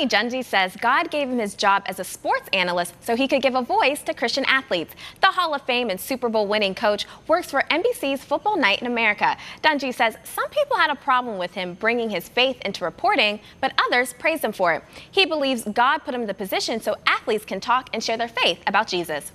Tony Dungy says God gave him his job as a sports analyst so he could give a voice to Christian athletes. The Hall of Fame and Super Bowl winning coach works for NBC's Football Night in America. Dungy says some people had a problem with him bringing his faith into reporting, but others praised him for it. He believes God put him in the position so athletes can talk and share their faith about Jesus.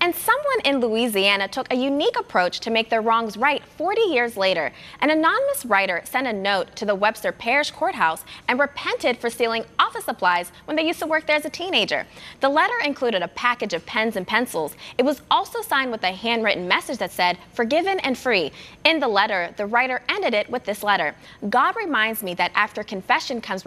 And someone in Louisiana took a unique approach to make their wrongs right 40 years later. An anonymous writer sent a note to the Webster Parish Courthouse and repented for stealing office supplies when they used to work there as a teenager. The letter included a package of pens and pencils. It was also signed with a handwritten message that said, forgiven and free. In the letter, the writer ended it with this letter God reminds me that after confession comes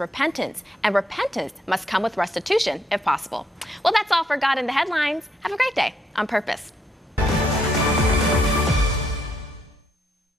repentance, and repentance must come with restitution if possible. Well, that's all for God in the headlines. Have a great day on purpose.